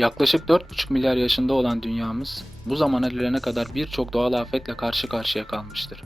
Yaklaşık 4,5 milyar yaşında olan dünyamız bu zamana gelene kadar birçok doğal afetle karşı karşıya kalmıştır.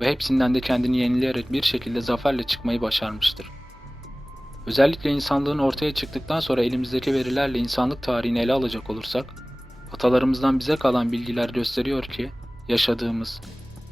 Ve hepsinden de kendini yenileyerek bir şekilde zaferle çıkmayı başarmıştır. Özellikle insanlığın ortaya çıktıktan sonra elimizdeki verilerle insanlık tarihini ele alacak olursak, atalarımızdan bize kalan bilgiler gösteriyor ki yaşadığımız,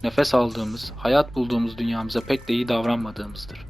nefes aldığımız, hayat bulduğumuz dünyamıza pek de iyi davranmadığımızdır.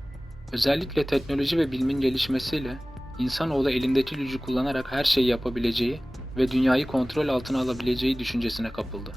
Özellikle teknoloji ve bilimin gelişmesiyle insanoğlu elindeki gücü kullanarak her şeyi yapabileceği ve dünyayı kontrol altına alabileceği düşüncesine kapıldı.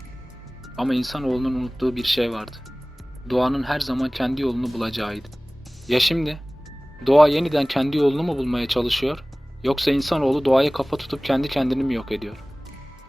Ama insanoğlunun unuttuğu bir şey vardı. Doğanın her zaman kendi yolunu bulacağıydı. Ya şimdi? Doğa yeniden kendi yolunu mu bulmaya çalışıyor? Yoksa insanoğlu doğaya kafa tutup kendi kendini mi yok ediyor?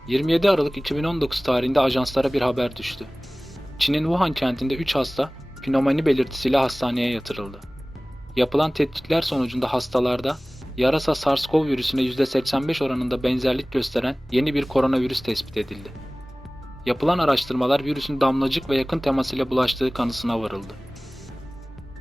27 Aralık 2019 tarihinde ajanslara bir haber düştü. Çin'in Wuhan kentinde 3 hasta pnömoni belirtisiyle hastaneye yatırıldı. Yapılan tetkikler sonucunda hastalarda yarasa SARS-CoV virüsüne %85 oranında benzerlik gösteren yeni bir koronavirüs tespit edildi. Yapılan araştırmalar virüsün damlacık ve yakın temasıyla bulaştığı kanısına varıldı.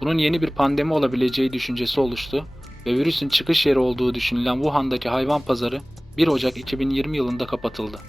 Bunun yeni bir pandemi olabileceği düşüncesi oluştu ve virüsün çıkış yeri olduğu düşünülen Wuhan'daki hayvan pazarı 1 Ocak 2020 yılında kapatıldı.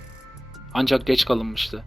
Ancak geç kalınmıştı.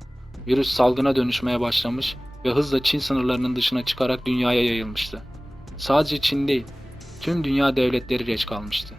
Virüs salgına dönüşmeye başlamış ve hızla Çin sınırlarının dışına çıkarak dünyaya yayılmıştı. Sadece Çin değil, tüm dünya devletleri geç kalmıştı.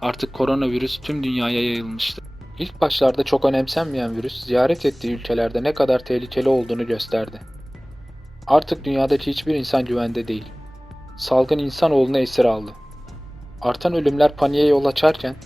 Artık koronavirüs tüm dünyaya yayılmıştı. İlk başlarda çok önemsenmeyen virüs ziyaret ettiği ülkelerde ne kadar tehlikeli olduğunu gösterdi. Artık dünyadaki hiçbir insan güvende değil. Salgın insanoğlunu esir aldı. Artan ölümler paniğe yol açarken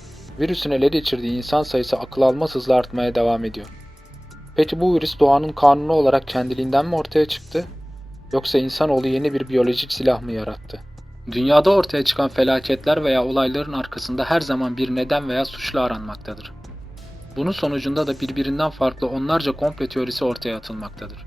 virüsün ele geçirdiği insan sayısı akıl almaz hızla artmaya devam ediyor. Peki bu virüs doğanın kanunu olarak kendiliğinden mi ortaya çıktı? Yoksa insanoğlu yeni bir biyolojik silah mı yarattı? Dünyada ortaya çıkan felaketler veya olayların arkasında her zaman bir neden veya suçlu aranmaktadır. Bunun sonucunda da birbirinden farklı onlarca komple teorisi ortaya atılmaktadır.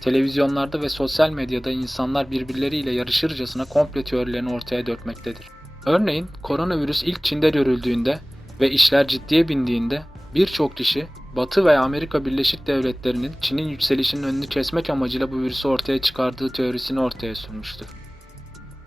Televizyonlarda ve sosyal medyada insanlar birbirleriyle yarışırcasına komple teorilerini ortaya dökmektedir. Örneğin koronavirüs ilk Çin'de görüldüğünde ve işler ciddiye bindiğinde birçok kişi Batı veya Amerika Birleşik Devletleri'nin Çin'in yükselişinin önünü kesmek amacıyla bu virüsü ortaya çıkardığı teorisini ortaya sürmüştür.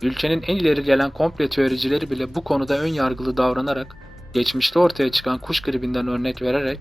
Ülkenin en ileri gelen komple teoricileri bile bu konuda ön yargılı davranarak geçmişte ortaya çıkan kuş gribinden örnek vererek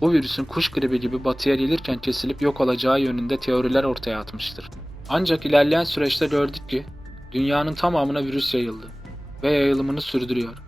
bu virüsün kuş gribi gibi batıya gelirken kesilip yok olacağı yönünde teoriler ortaya atmıştır. Ancak ilerleyen süreçte gördük ki dünyanın tamamına virüs yayıldı ve yayılımını sürdürüyor.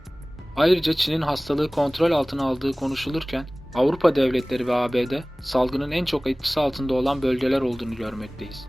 Ayrıca Çin'in hastalığı kontrol altına aldığı konuşulurken Avrupa devletleri ve ABD salgının en çok etkisi altında olan bölgeler olduğunu görmekteyiz.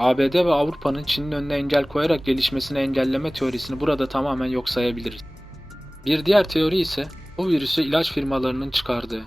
ABD ve Avrupa'nın Çin'in önüne engel koyarak gelişmesini engelleme teorisini burada tamamen yok sayabiliriz. Bir diğer teori ise bu virüsü ilaç firmalarının çıkardığı.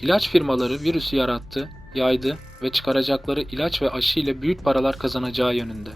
İlaç firmaları virüsü yarattı, yaydı ve çıkaracakları ilaç ve aşı ile büyük paralar kazanacağı yönünde.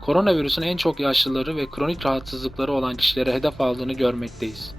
Koronavirüsün en çok yaşlıları ve kronik rahatsızlıkları olan kişilere hedef aldığını görmekteyiz.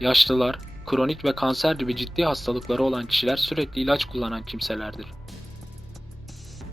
Yaşlılar, kronik ve kanser gibi ciddi hastalıkları olan kişiler sürekli ilaç kullanan kimselerdir.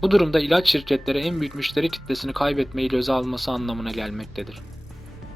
Bu durumda ilaç şirketleri en büyük müşteri kitlesini kaybetmeyi göze alması anlamına gelmektedir.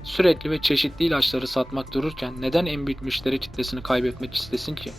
Sürekli ve çeşitli ilaçları satmak dururken neden en büyük müşteri kitlesini kaybetmek istesin ki?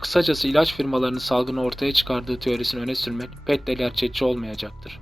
Kısacası ilaç firmalarının salgını ortaya çıkardığı teorisini öne sürmek pek de gerçekçi olmayacaktır.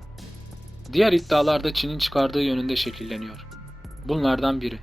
Diğer iddialar da Çin'in çıkardığı yönünde şekilleniyor. Bunlardan biri.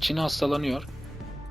Çin hastalanıyor,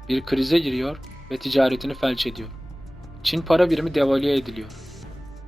bir krize giriyor ve ticaretini felç ediyor. Çin para birimi devalüe ediliyor.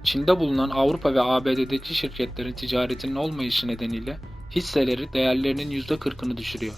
Çin'de bulunan Avrupa ve ABD'deki şirketlerin ticaretinin olmayışı nedeniyle hisseleri değerlerinin %40'ını düşürüyor.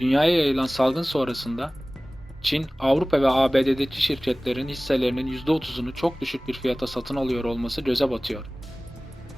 Dünyaya yayılan salgın sonrasında Çin, Avrupa ve ABD'deki şirketlerin hisselerinin %30'unu çok düşük bir fiyata satın alıyor olması göze batıyor.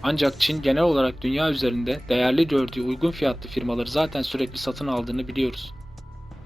Ancak Çin genel olarak dünya üzerinde değerli gördüğü uygun fiyatlı firmaları zaten sürekli satın aldığını biliyoruz.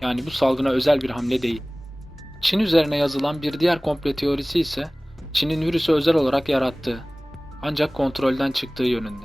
Yani bu salgına özel bir hamle değil. Çin üzerine yazılan bir diğer komple teorisi ise Çin'in virüsü özel olarak yarattığı, ancak kontrolden çıktığı yönünde.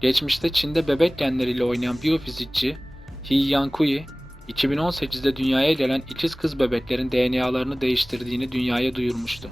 Geçmişte Çin'de bebek genleriyle oynayan biyofizikçi He Yankui, 2018'de dünyaya gelen ikiz kız bebeklerin DNA'larını değiştirdiğini dünyaya duyurmuştu.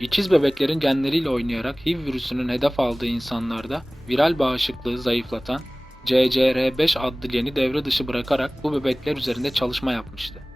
İkiz bebeklerin genleriyle oynayarak HIV virüsünün hedef aldığı insanlarda viral bağışıklığı zayıflatan CCR5 adlı geni devre dışı bırakarak bu bebekler üzerinde çalışma yapmıştı.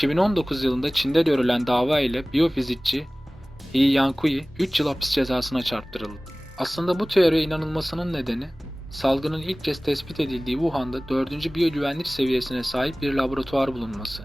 2019 yılında Çin'de görülen dava ile biyofizikçi He Yankui 3 yıl hapis cezasına çarptırıldı. Aslında bu teoriye inanılmasının nedeni salgının ilk kez tespit edildiği Wuhan'da 4. biyogüvenlik seviyesine sahip bir laboratuvar bulunması.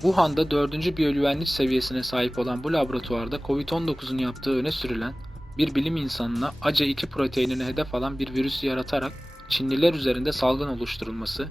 Wuhan'da 4. biyogüvenlik seviyesine sahip olan bu laboratuvarda COVID-19'un yaptığı öne sürülen bir bilim insanına ACE2 proteinini hedef alan bir virüsü yaratarak Çinliler üzerinde salgın oluşturulması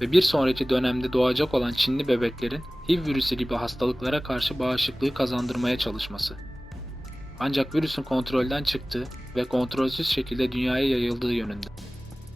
ve bir sonraki dönemde doğacak olan Çinli bebeklerin HIV virüsü gibi hastalıklara karşı bağışıklığı kazandırmaya çalışması. Ancak virüsün kontrolden çıktığı ve kontrolsüz şekilde dünyaya yayıldığı yönünde.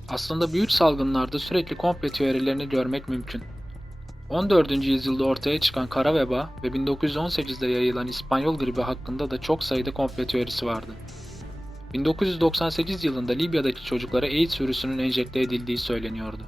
Aslında büyük salgınlarda sürekli komple teorilerini görmek mümkün. 14. yüzyılda ortaya çıkan kara veba ve 1918'de yayılan İspanyol gribi hakkında da çok sayıda komple teorisi vardı. 1998 yılında Libya'daki çocuklara AIDS virüsünün enjekte edildiği söyleniyordu.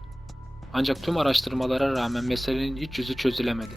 Ancak tüm araştırmalara rağmen meselenin iç yüzü çözülemedi.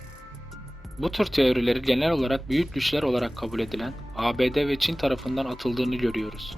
Bu tür teorileri genel olarak büyük güçler olarak kabul edilen ABD ve Çin tarafından atıldığını görüyoruz.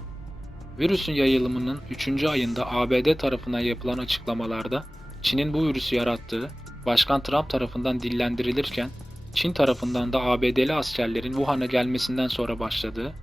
Virüsün yayılımının 3. ayında ABD tarafından yapılan açıklamalarda Çin'in bu virüsü yarattığı Başkan Trump tarafından dillendirilirken Çin tarafından da ABD'li askerlerin Wuhan'a gelmesinden sonra başladığı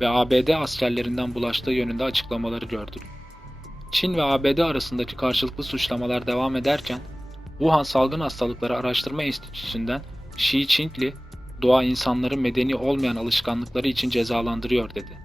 ve ABD askerlerinden bulaştığı yönünde açıklamaları gördük. Çin ve ABD arasındaki karşılıklı suçlamalar devam ederken Wuhan Salgın Hastalıkları Araştırma Enstitüsü'nden Xi Qingli, doğa insanları medeni olmayan alışkanlıkları için cezalandırıyor dedi.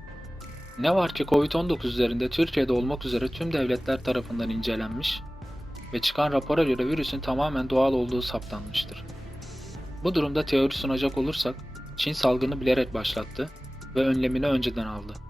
Ne var ki Covid-19 üzerinde Türkiye'de olmak üzere tüm devletler tarafından incelenmiş ve çıkan rapora göre virüsün tamamen doğal olduğu saptanmıştır. Bu durumda teori sunacak olursak, Çin salgını bilerek başlattı ve önlemini önceden aldı.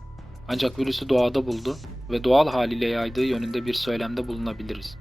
Ancak virüsü doğada buldu ve doğal haliyle yaydığı yönünde bir söylemde bulunabiliriz.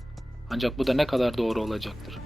Ancak bu da ne kadar doğru olacaktır?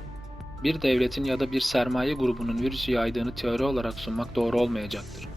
Bir devletin ya da bir sermaye grubunun virüsü yaydığını teori olarak sunmak doğru olmayacaktır.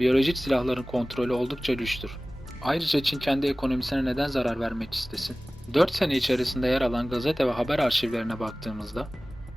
Biyolojik silahların kontrolü oldukça güçtür. Ayrıca Çin kendi ekonomisine neden zarar vermek istesin? 4 sene içerisinde yer alan gazete ve haber arşivlerine baktığımızda,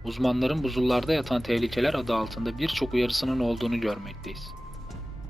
uzmanların buzullarda yatan tehlikeler adı altında birçok uyarısının olduğunu görmekteyiz.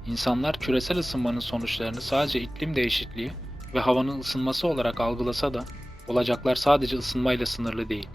İnsanlar küresel ısınmanın sonuçlarını sadece iklim değişikliği ve havanın ısınması olarak algılasa da, olacaklar sadece ısınmayla sınırlı değil.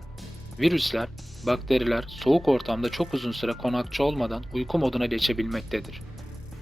Virüsler, bakteriler soğuk ortamda çok uzun süre konakçı olmadan uyku moduna geçebilmektedir.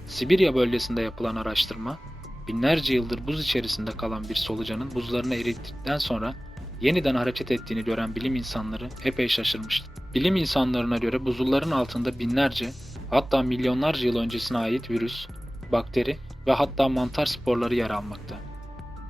Sibirya bölgesinde yapılan araştırma, binlerce yıldır buz içerisinde kalan bir solucanın buzlarını erittikten sonra yeniden hareket ettiğini gören bilim insanları epey şaşırmıştı. Bilim insanlarına göre buzulların altında binlerce, hatta milyonlarca yıl öncesine ait virüs, bakteri ve hatta mantar sporları yer almakta.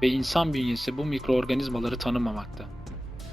Ve insan bünyesi bu mikroorganizmaları tanımamakta.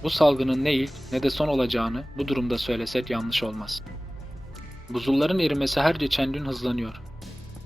Bu salgının ne ilk ne de son olacağını bu durumda söylesek yanlış olmaz. Buzulların erimesi her geçen gün hızlanıyor.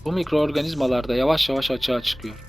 Bu mikroorganizmalar da yavaş yavaş açığa çıkıyor.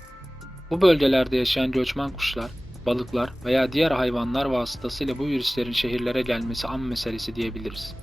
Bu bölgelerde yaşayan göçmen kuşlar, balıklar veya diğer hayvanlar vasıtasıyla bu virüslerin şehirlere gelmesi an meselesi diyebiliriz.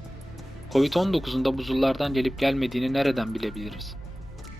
Covid-19'un da buzullardan gelip gelmediğini nereden bilebiliriz?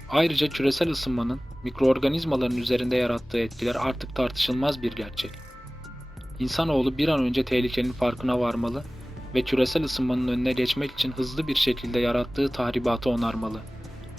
Ayrıca küresel ısınmanın mikroorganizmaların üzerinde yarattığı etkiler artık tartışılmaz bir gerçek. İnsanoğlu bir an önce tehlikenin farkına varmalı ve küresel ısınmanın önüne geçmek için hızlı bir şekilde yarattığı tahribatı onarmalı.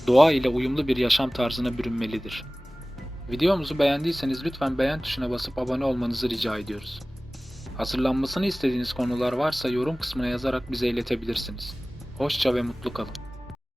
Doğa ile uyumlu bir yaşam tarzına bürünmelidir. Videomuzu beğendiyseniz lütfen beğen tuşuna basıp abone olmanızı rica ediyoruz. Hazırlanmasını istediğiniz konular varsa yorum kısmına yazarak bize iletebilirsiniz. Hoşça ve mutlu kalın.